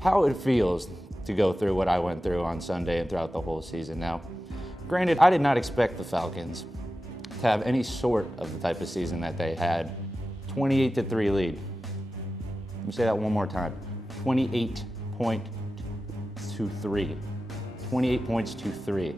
how it feels to go through what I went through on Sunday and throughout the whole season. Now, granted, I did not expect the Falcons to have any sort of the type of season that they had. 28 to 3 lead. Let me say that one more time. 28 point to 3. 28 points to 3.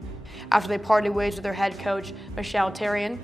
After they parted ways with their head coach, Michelle Terrian.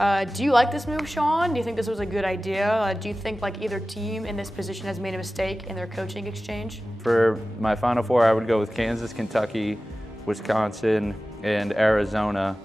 Uh, do you like this move, Sean? Do you think this was a good idea? Uh, do you think like either team in this position has made a mistake in their coaching exchange? For my Final Four, I would go with Kansas, Kentucky, Wisconsin, and Arizona,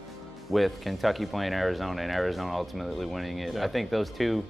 with Kentucky playing Arizona and Arizona ultimately winning it. I think those two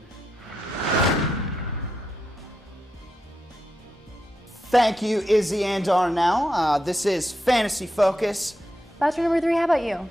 Thank you, Izzy and Darnell. Uh, this is Fantasy Focus. Bachelor number three, how about you?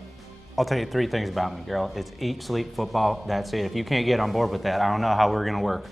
I'll tell you three things about me, girl. It's eat, sleep, football. That's it. If you can't get on board with that, I don't know how we're gonna work.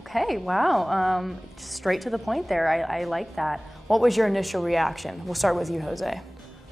Okay, wow. Um, straight to the point there. I, I like that. What was your initial reaction? We'll start with you, Jose.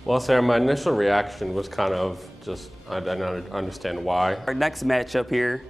Well, Sarah, my initial reaction was kind of just, I didn't understand why. Our next matchup here,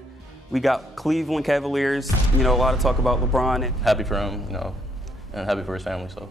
we got Cleveland Cavaliers. You know, a lot of talk about LeBron. And happy for him, you know, and happy for his family. So,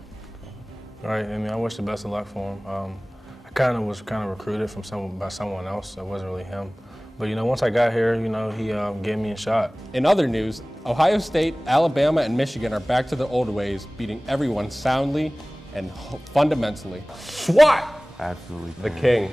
Right. I mean, I wish the best of luck for him. Um, I kind of was kind of recruited from some by someone else. It wasn't really him. But you know, once I got here, you know, he um, gave me a shot. In other news, Ohio State, Alabama, and Michigan are back to the old ways, beating everyone soundly and fundamentally. SWAT! Absolutely. The king.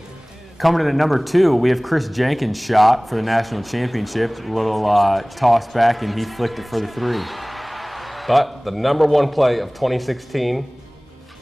Coming in at number two, we have Chris Jenkins' shot for the national championship. A little uh, toss back, and he flicked it for the three. But the number one play of 2016,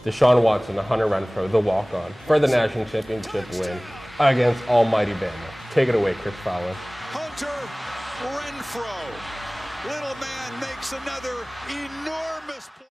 Deshaun Watson, the Hunter Renfrow, the walk-on, for the national championship win against Almighty Bama. Take it away, Chris Fowler. Hunter Renfrow. Little man makes another enormous play.